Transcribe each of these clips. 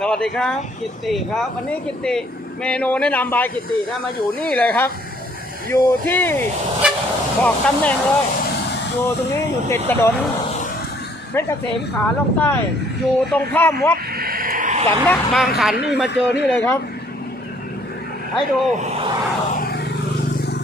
สวัสดีครับ กิตติครับ วันนี้กิตติเมนูแนะนำบายกิตตินะมาอยู่นี่เลยครับ อยู่ที่บอกตำแหน่งเลย อยู่ตรงนี้อยู่ติดถนนเพชรเกษมขาล่องใต้ อยู่ตรงข้ามวัดสำนักบางขันนี่มาเจอนี่เลยครับ ให้ดู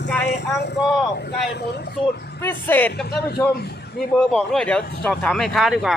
ไก่อังกอร์ไก่หมุนสูตรพิเศษกับท่านผู้ชม มีเบอร์บอกด้วยเดี๋ยวสอบถามแม่ค้าดีกว่า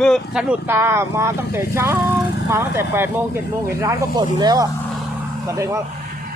คือสะดุดตามาตั้งแต่เช้า มาตั้งแต่8โมง7โมงเห็นร้านก็เปิดอยู่แล้วอะแสดงว่า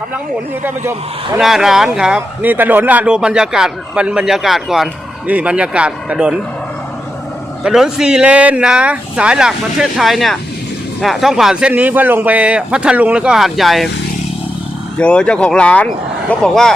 กำลังหมุนอยู่ท่านผู้ชมหน้าร้านครับ นี่ถนนนะดูบรรยากาศบรรบรรยากาศก่อน นี่บรรยากาศถนนถนนสี่เลนนะ สายหลักประเทศไทยเนี่ยนะต้องผ่านเส้นนี้เพื่อลงไปพัทลุงแล้วก็หาดใหญ่เจอเจ้าของร้านเขาบอกว่า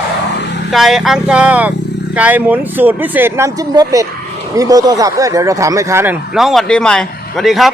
ไก่อังกอร์ไก่หมุนสูตรพิเศษน้ำจิ้มรสเด็ด มีเบอร์โทรศัพท์ด้วยเดี๋ยวเราถามแม่ค้าหน่อยน้องหวัดดีใหม่สวัสดีครับ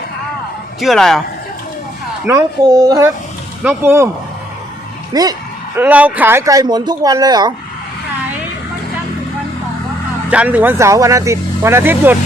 ชื่ออะไรอะน้องปูครับ น้องปู นี่เราขายไก่หมุนทุกวันเลยเหรอขายวันจันทร์ถึงวันเสาร์อะค่ะจันทร์ถึงวันเสาร์วันอาทิตย์วันอาทิตย์หยุด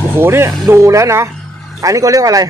โอ้โหนี่ดูแล้วนะอันนี้ก็เรียกว่าอะไร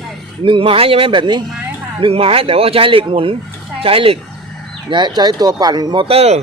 ไก่หนึ่งไม้ใช่ไหมแบบนี้ไม้ค่ะหนึ่งไม้แต่ว่าใช้เหล็กหมุน ใช้เหล็กใช้ตัวปั่นมอเตอร์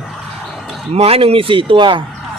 ไม้หนึ่งมีสี่ตัว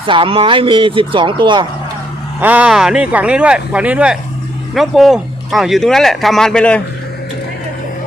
สามไม้มีสิบสองตัว อ่า นี่กว่างนี้ด้วยกว่างนี้ด้วย น้องปูอ้าวอยู่ตรงนั้นแหละทำมันไปเลย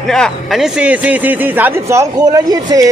เนี่ย อันนี้สี่สี่สี่สี่สามสิบสองคูณแล้วยี่สิบสี่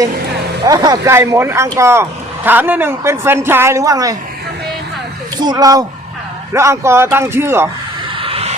ไก่หมุนอังกอร์ถามนิดหนึ่งเป็นแฟรนไชายหรือว่าไง ทำเองค่ะสูตรสูตรเรา ค่ะแล้วอังกอร์ตั้งชื่อเหรอ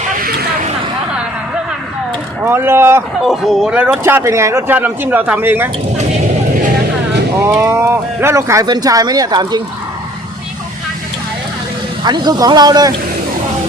ตั้งชื่อตามหนังอะค่ะหนังเรื่องอังกอร์อ๋อเหรอโอ้โห แล้วรสชาติเป็นไง รสชาติน้ำจิ้มเราทำเองไหม ทำเองหมดเลยนะคะอ๋อ แล้วเราขายแฟรนไชายไหมเนี่ย ถามจริง อันนี้คือของเราเลย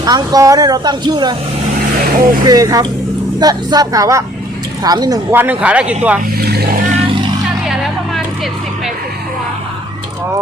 อังกอร์เนี่ยเราตั้งชื่อเลย โอเคครับ ได้ทราบข่าวว่า ถามนิดหนึ่งวันหนึ่งขายได้กี่ตัวๆเฉลี่ยแล้วประมาณ 70-80 ตัวค่ะ อ๋อ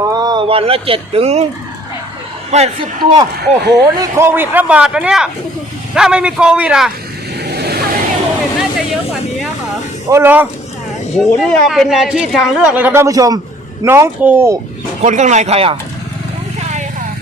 วันละเจ็ดถึงแปดสิบตัว โอ้โห นี่โควิดระบาดนะเนี่ย ถ้าไม่มีโควิดอะ ถ้าไม่มีโควิดน่าจะเยอะกว่านี้อะค่ะ โอ้เหรอโอ้โห นี่เอาเป็นอาชีพทางเลือกเลยครับท่านผู้ชม น้องปู คนข้างในใครอะน้องชายค่ะ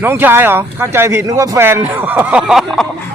น้องชายเหรอเข้าใจผิดนึกว่าแฟน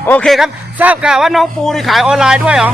โอเคครับ ทราบข่าวว่าน้องปูนี่ขายออนไลน์ด้วยเหรอ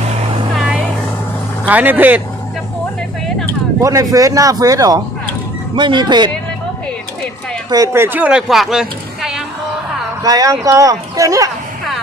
ขายขายในเพจจะโพสต์ในเฟซอะค่ะโพสต์ในเฟซหน้าเฟซเหรอค่ะไม่มีเพจแล้วก็เพจเพจไก่อังเพจเพจชื่ออะไรฝากเลยไก่อังกอร์ค่ะไก่อังกอร์เดี๋ยวเนี้ยค่ะ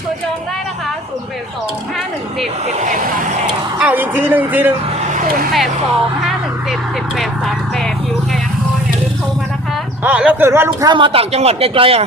โทรจองได้นะคะ0 8 2 5 1 7 7 8 3อ้าวอีกทีหนึ่งอีกทีหนึ่ง8 0 8 2 5 1 7 7 8 3 8หิวไก่อังกอร์อย่าลืมโทรมานะคะ อ่า แล้วเกิดว่าลูกค้ามาต่างจังหวัดไกลๆอะ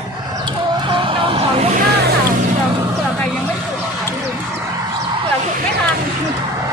โทรโทรจองก่อนล่วงหน้าค่ะเดี๋ยวเผื่อใครยังไม่สุกค่ะพี่ลุงเผื่อสุกไม่ทัน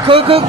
คือคือ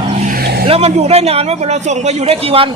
แล้วมันอยู่ได้นานไหมเราส่งไปอยู่ได้กี่วัน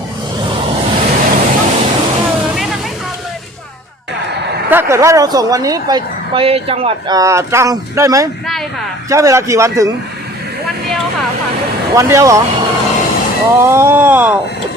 เออแนะนำไม่ทันเลยดีกว่าค่ะถ้าเกิดว่าเราส่งวันนี้ไปไปจังหวัดอ่าตรังได้ไหมได้ค่ะ ใช้เวลากี่วันถึง วันเดียวค่ะฝากลูกวันเดียวเหรอ อ๋อ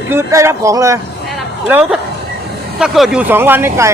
คือได้รับของเลย ได้รับของแล้วถ้า ถ้าเกิดอยู่สองวันในไก่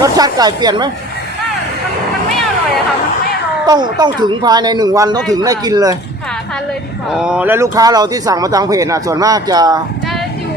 รสชาติไก่เปลี่ยนไหมมันมันไม่อร่อยอะค่ะ มันไม่อร่อยต้องต้องถึงภายในหนึ่งวันต้องถึงได้กินเลย ค่ะทานเลยดีกว่าอ๋อ แล้วลูกค้าเราที่สั่งมาทางเพจน่ะ ส่วนมากจะจะอยู่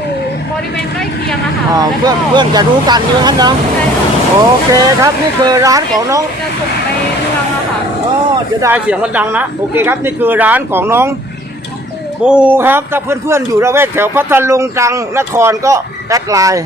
บริเวณใกล้เคียงอะค่ะอ่าแล้วเพื่ก็อนเพื่อนจะรู้กันอยู่งั้นนะใช่ค่ะโอเคครับนี่คือร้านของน้อง จะสุกในเมืองอะค่ะ อ๋อจะได้เสียงมันดังนะ โอเคครับ นี่คือร้านของน้องปูครับ ถ้าเพื่อนๆ อยู่ระแวกแถวพัทลุงตรังนครก็แอดไลน์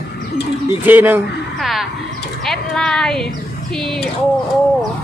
อีกทีหนึ่งค่ะแอดไลน์ P O O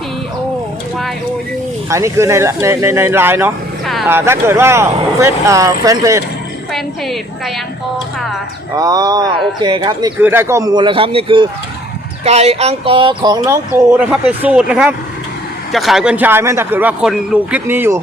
P O Y O U อันนี้คือในในในในไลน์เนาะค่ะอ่าถ้าเกิดว่าเฟซอ่าแฟนเพจแฟนเพจไก่อังโกอร์ค่ะ อ๋อโอเคครับนี่คือได้ข้อมูลแล้วครับ นี่คือไก่อังกอร์ของน้องปูนะครับเป็นสูตรนะครับ จะขายกัญชายไหมถ้าเกิดว่าคนดูคลิปนี้อยู่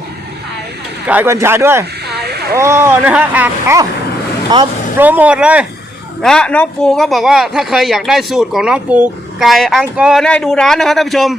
ขายค่ะขายกัญชายด้วยขายค่ะ โอ้นะฮะอะเอาเอาโปรโมทเลย นะน้องปูก็บอกว่าถ้าใครอยากได้สูตรของน้องปูไก่อังกอร์เนี่ยดูร้านนะครับท่านผู้ชม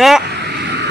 นะ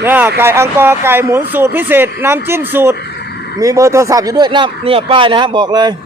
นะไก่อังกอร์ไก่หมุนสูตรพิเศษน้ำจิ้มสูตร มีเบอร์โทรศัพท์อยู่ด้วยนะเนี่ยป้ายนะฮะบอกเลย 082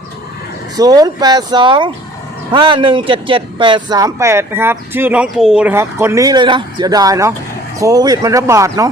5177 838นะครับชื่อน้องปูนะครับ คนนี้เลยนะเสียดายเนาะโควิดมันระบาดเนาะ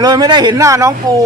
เลยไม่ได้เห็นหน้าน้องปู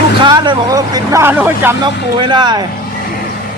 ลูกค้าเลยบอกว่าปิดหน้าแล้วจำน้องปูไม่ได้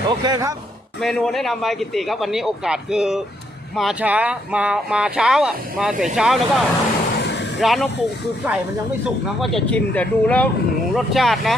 โอเคครับ เมนูแนะนำใบกิติครับวันนี้โอกาสคือมาช้ามามาเช้าอะมาแต่เช้าแล้วก็ ร้านน้องปูคือไก่มันยังไม่สุกนะก็จะชิมแต่ดูแล้วหือรสชาตินะ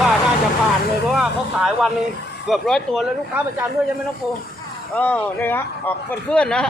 ว่าน่าจะผ่านเลยเพราะว่าเขาขายวันนึงเกือบร้อยตัวแล้วลูกค้าประจำด้วยใช่ไหมน้องปูเออเนี่ยฮะออกเพื่อนๆนะ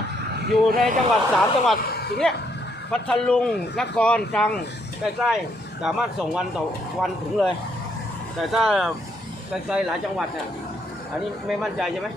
อยู่ในจังหวัดสามจังหวัดตรงเนี้ยพัทลุงนครตรังใกล้ๆสามารถส่งวันต่อวันถึงเลย แต่ถ้าไกลๆหลายจังหวัดเนี่ย อันนี้ไม่มั่นใจใช่ไหม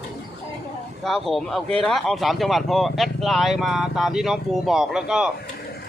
ครับผมโอเคนะฮะเอาสามจังหวัดพอแอดไลน์มาตามที่น้องปูบอกแล้วก็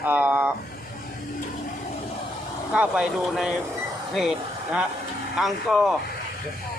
อ่าเข้าไปดูในเพจนะฮะอังกอร์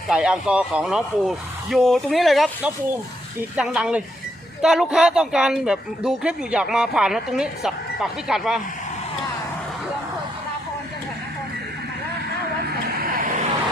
ไก่อังกอร์ของน้องปู อยู่ตรงนี้เลยครับ น้องปูอีกดัง ๆ เลย ถ้าลูกค้าต้องการแบบดูคลิปอยู่อยากมาผ่านนะตรงนี้สับปักพิกัดมาค่ะเมืองโพธิราพรจังหวัดนครศรีธรรมราชหน้าวัดสันติ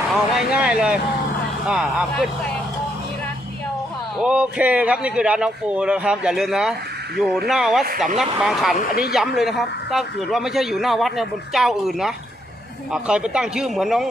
เอาง่าย ๆ เลยค่ะ อ่าอ่าร้าขึ้นนแสงโอมีร้านเดียวค่ะโอเคครับนี่คือร้านน้องปูนะครับ อย่าลืมนะ อยู่หน้าวัดสำนักบางขัน อันนี้ย้ำเลยนะครับ ถ้าเกิดว่าไม่ใช่อยู่หน้าวัดเนี่ยบนเจ้าอื่นนะอะเคยไปตั้งชื่อเหมือนน้อง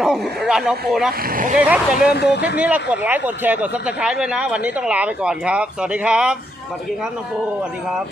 น้องร้านน้องปูนะ โอเคครับ อย่าลืมดูคลิปนี้แล้วกดไลค์กดแชร์กดซับสไครต์ด้วยนะ วันนี้ต้องลาไปก่อนครับ สวัสดีครับสวัสดีครับน้องปูสวัสดีครับ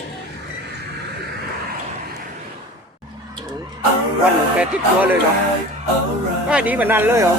วันหนึ่งแปดสิบตัวเลยเหรอง่ายดีเหมือนนั้นเลยเหรอ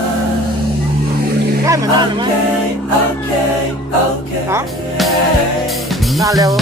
ง่ายเหมือนนั้นเลยไหมฮะนานเร็ว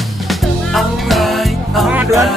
ห้าเดือน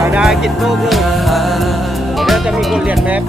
รายได้กินลูกเลยเดี๋ยวจะมีคนเรียนแบบ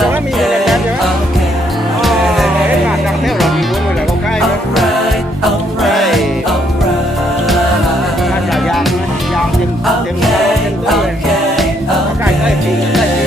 จะไม่มีคนเรียนแบบใช่ไหมอ๋อเอ้ยงานดังเท่าเรามีวุ้นเวลาเขาใกล้ไหมใช่งานจ่ายยางนะยางเต็มเต็มเต็มต้นเลยเขาใกล้ใกล้ปีใกล้ปี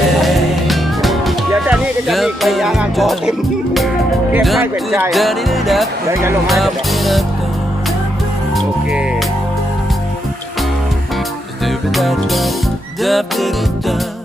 เดี๋ยวแต่นี่ก็จะมีใบยางอ่างขอเต็มเรียกใกล้เป็นใจเดี๋ยวจะลงมาจะบอกโ